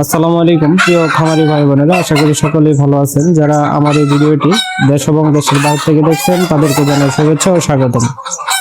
আসসালামু আলাইকুম। প্রিয় খামারি ভাই বোনেরা আশা করি সকলেই ভালো আছেন। যারা আমার এই ভিডিওটি দেশ এবং দেশের বাইরে থেকে দেখছেন, তাদেরকে জানাই শুভেচ্ছা ও স্বাগতম।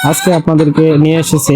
আজকে আপনাদেরকে নিয়ে এসেছি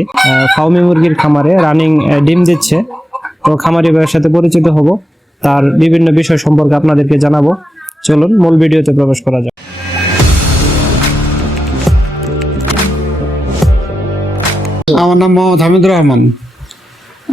ফাউমি মুরগির খামারে রানিং ডিম দিচ্ছে। তো খামারি ভাইয়ের সাথে পরিচিত হব, তার বিভিন্ন বিষয় সম্পর্কে আপনাদেরকে জানাব। চলুন, মূল ভিডিওতে প্রবেশ করা যাক। আমার নাম মোহাম্মদ হামিদুর রহমান।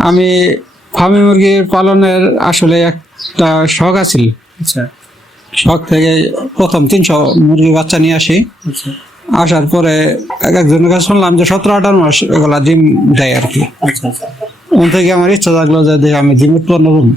আমি ফার্মি মুরগির পালনের আসলে একটা শখ আছিল। আচ্ছা। শখ থেকে প্রথম তিনশো মুরগি বাচ্চা নিয়ে আসি। আচ্ছা। আসার পরে এক একজনের কাছে শুনলাম যে সতেরো আঠারো মাস এগুলা ডিম দেয় আর কি। আচ্ছা ওখান থেকে আমার ইচ্ছা থাকল যে দেখি আমি ডিম উৎপন্ন করুন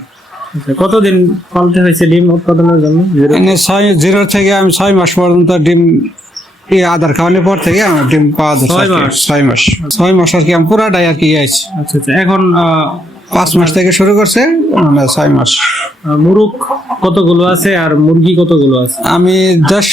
আচ্ছা কতদিন পালতে হয়েছে ডিম উৎপাদনের জন্য? ছয় জিরো থেকে আমি ছয় মাস পর্যন্ত ডিম এই আধার খাওয়ানোর পর থেকে আমার ডিম পাওয়া যাচ্ছে ছয়। মাস? ছয় মাস। ছয় মাস আর কি আমি পুরাটাই আর কি আইছি আচ্ছা আচ্ছা। এখন পাঁচ মাস থেকে শুরু করছে মানে ছয় মাস। মুরুক কতগুলো আছে আর মুরগি কতগুলো আছে? আমি দশ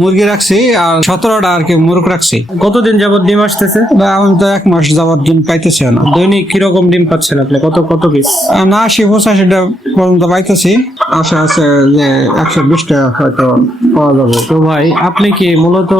মুরগি রাখছি আর সতেরোটা আর কি মুরগ রাখছি। কতদিন যাবত ডিম আসতেছে? আমি তো এক মাস যাবত ডিম পাইতেছি না। দৈনিক কীরকম ডিম পাচ্ছেন আপনি? কত কত পিস না আশি পঁচাশিটা পর্যন্ত পাইতেছি। আশা আছে যে একশো বিশটা হয়তো পাওয়া যাবে। তো ভাই আপনি কি মূলত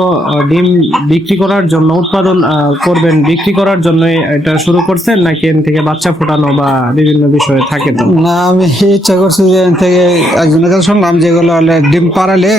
ডিম বিক্রি করার জন্য উৎপাদন করবেন বিক্রি করার জন্য এটা শুরু করছেন নাকি এন থেকে বাচ্চা ফোটানো বা বিভিন্ন বিষয়ে থাকে তো? না আমি ইচ্ছা করছি যে এখান থেকে একজনের কাছে শুনলাম যেগুলো হলে ডিম পাড়ালে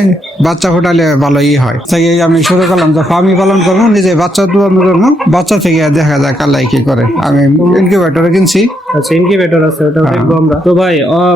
বাচ্চা ফোটালে ভালো ই হয়। থেকে আমি শুরু করলাম যে ফার্মি পালন করব নিজে বাচ্চা উৎপাদন করব বাচ্চা থেকে দেখা যায় কালাই কি করে। আমি ইনকিউবেটরে কিনছি। আচ্ছা ইনকিউবেটর আছে ওটা দেখব আমরা। তো ভাই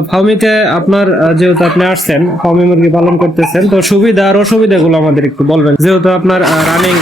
ফার্মিতে আপনার যেহেতু আপনি আসছেন ফার্মি মুরগি পালন করতেছেন তো সুবিধা আর অসুবিধাগুলো আমাদের একটু বলবেন। যেহেতু আপনার রানিং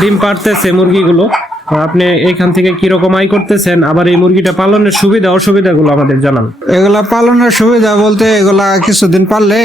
ডিম পারতেছে মুরগিগুলো আপনি এখান থেকে কীরকম আয় করতেছেন আবার এই মুরগিটা পালনের সুবিধা অসুবিধাগুলো আমাদের জানান। এগুলা পালনের সুবিধা বলতে এগুলা কিছুদিন পারলে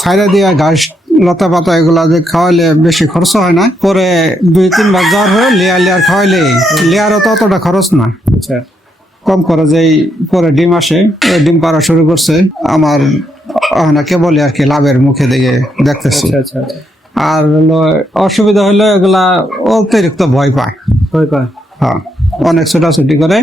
ছাইরা দিয়া ঘাস লতা পাতা এগুলা যে খাওয়াইলে বেশি খরচ হয় না। পরে দুই তিনবার জ্বর হয়ে লেয়ার লেয়ার খাওয়াইলে লেয়ারও তো অতটা খরচ না। আচ্ছা। কম খরচেই পরে ডিম আসে। ডিম পাড়া শুরু করছে। আমার আহনাকে কেবল আর কি লাভের মুখে দিকে দেখতেছি। আচ্ছা আচ্ছা আচ্ছা। আর হলো অসুবিধা হলো এগুলা অতিরিক্ত ভয় পায়। ভয় পায়। হ্যাঁ অনেক ছোটাছুটি করে।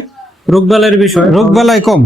রোগবেলার বিষয়। রোগ বেলায় কম।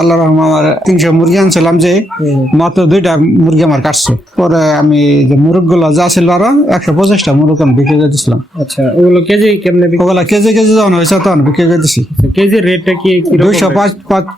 আল্লাহ রহমান আমার তিনশো মুরগি আনছিলাম যে মাত্র দুইটা মুরগি আমার কাটছে। পরে আমি যে মুরগগুলো যা ছিল আরও একশো পঁচিশটা মুরগ আমি বিক্রি করে দিছিলাম। আচ্ছা ওগুলো কেজি কেমনে ওগুলা কেজি কেজি যখন হয়েছে তখন বিক্রি করে দিছি। কেজির রেটটা কি দুইশো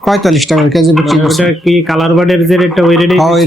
পঁয়তাল্লিশ টাকা কেজি বিক্রি করছি। কি কালার বার্ডের যে রেটটা ওই রেটে হ্যাঁ, ওই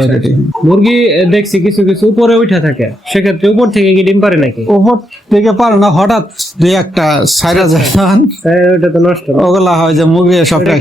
ওই রেডি মুরগি দেখছি কিছু কিছু উপরে উঠা থাকে। সেক্ষেত্রে উপর থেকে কি ডিম পারে নাকি? উপর থেকে পারো না হঠাৎ দুই একটা সাইরা যায় ওটা তো নষ্ট। ওগুলা হয় যে মুরগি সবটাই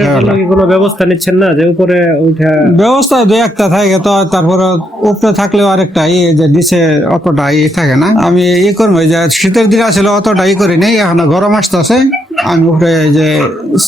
কোনো ব্যবস্থা নিচ্ছেন না? যে উপরে উঠা ব্যবস্থা দুই একটা থাকে তো তারপরে উপরে থাকলেও আরেকটা ইয়ে যে নিচে অতটা ইয়ে থাকে না। আমি ই করব এই যে শীতের দিন আসলে অতটা ই করি নাই এখন গরম আসতে আছে আমি উপরে যে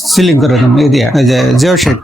সিলিং করে দেবো এই দিয়া যে জিও সেট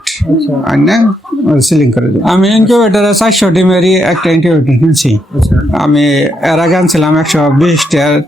আনে সিলিং করে দিই আমি ইনকিউবেটারে চারশো ডিমেরই একটা ইনকিউবেটার কিনছি। আচ্ছা। আমি এর আগে আনছিলাম একশো বিশ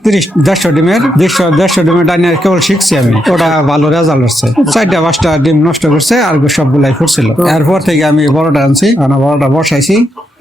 তিরিশ দেড়শো ডিমের দেড়শো দেড়শো ডিমের ডাইনে কেবল শিখছি আমি। ওটা ভালো রেজাল্ট হচ্ছে। চারটা পাঁচটা ডিম নষ্ট করছে আর সবগুলাই ফুটছিল। এরপর থেকে আমি বড়টা আনছি আমি বড়টা বসাইছি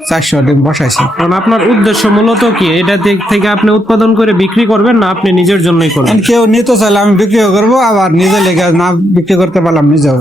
চারশো ডিম বসাইছি। কারণ আপনার উদ্দেশ্য মূলত কি? এটা দিক থেকে আপনি উৎপাদন করে বিক্রি করবেন না আপনি নিজের জন্যই করবেন? কেউ নিতে চাইলে আমি বিক্রিও করব আবার নিজে লেগে না বিক্রি করতে পারলাম নিজেও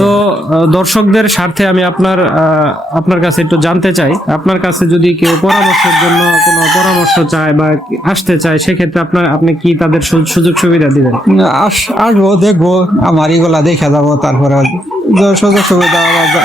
তো দর্শকদের স্বার্থে আমি আপনার আপনার কাছে একটু জানতে চাই। আপনার কাছে যদি কেউ পরামর্শের জন্য কোনো পরামর্শ চায় বা আসতে চায় সেক্ষেত্রে আপনার আপনি কি তাদের সুযোগ সুবিধা দিবেন? আস- আসব দেখব আমার এগুলা দেখা যাব তারপরে সুযোগ সুবিধা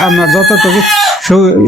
আমার যতটুকু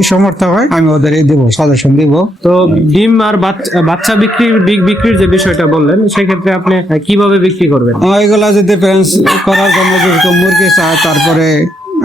সমর্থ হয় আমি ওদের দিব সাজেশন দিব। তো ডিম আর বাচ- বাচ্চা বিক্রির বিক্রির যে বিষয়টা বললেন সেক্ষেত্রে আপনি কীভাবে বিক্রি করবেন? এগুলা যদি প্যারেন্টস করার জন্য মুরগি চায় তারপরে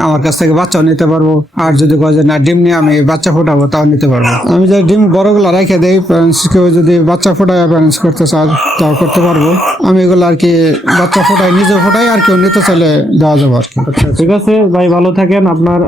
আমার কাছ থেকে বাচ্চাও নিতে পারব। আর যদি কয় যে, না, ডিম নিয়ে আমি বাচ্চা ফোটাবো, তাও নিতে পারব। আমি যে ডিম বড়গুলা রেখে দেই প্যারেন্টস কেউ যদি বাচ্চা ফোটায় প্যারেন্টস করতে চায়, তাও করতে পারব। আমি এগুলো আর কি বাচ্চা ফোটাই নিজে ফোটাই আর কেউ নিতে চাইলে দেওয়া যাব আর কি। আচ্ছা ঠিক আছে, ভাই, ভালো থাকেন। আপনার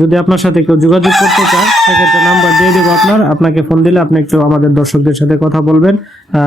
যদি আপনার সাথে কেউ যোগাযোগ করতে চায়, সেক্ষেত্রে নাম্বার দিয়ে দেবো আপনার। আপনাকে ফোন দিলে আপনি একটু আমাদের দর্শকদের সাথে কথা বলবেন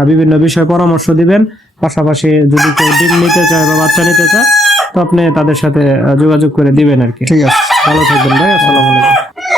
বিভিন্ন বিষয়ে পরামর্শ দিবেন। পাশাপাশি যদি কেউ ডিম নিতে চায় বা বাচ্চা নিতে চায় তো আপনি তাদের সাথে যোগাযোগ করে দিবেন আর কি। ঠিক আছে। ভালো থাকবেন ভাই আসসালামু আলাইকুম।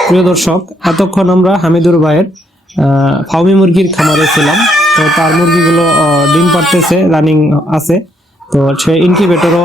প্রিয় দর্শক এতক্ষণ আমরা হামিদুর ভাইয়ের ফাউমি মুরগির খামারে ছিলাম। তো তার মুরগিগুলো ডিম পারতেছে রানিং আছে। তো সে ইনকিউবেটরও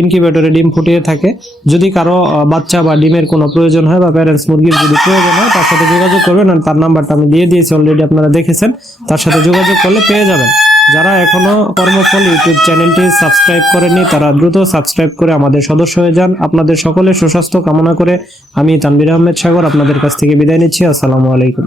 ইনকিউবেটরে ডিম ফুটিয়ে থাকে। যদি কারও বাচ্চা বা ডিমের কোনো প্রয়োজন হয় বা প্যারেন্টস মুরগির যদি প্রয়োজন হয় তার সাথে যোগাযোগ করবেন। আর তার নাম্বারটা আমি দিয়ে দিয়েছি অলরেডি আপনারা দেখেছেন। তার সাথে যোগাযোগ করলে পেয়ে যাবেন। যারা এখনও কর্মফল ইউটিউব চ্যানেলটি সাবস্ক্রাইব করেনি তারা দ্রুত সাবস্ক্রাইব করে আমাদের সদস্য হয়ে যান। আপনাদের সকলের সুস্বাস্থ্য কামনা করে আমি তানবির আহমেদ সাগর আপনাদের কাছ থেকে বিদায় নিচ্ছি। আসসালামু আলাইকুম।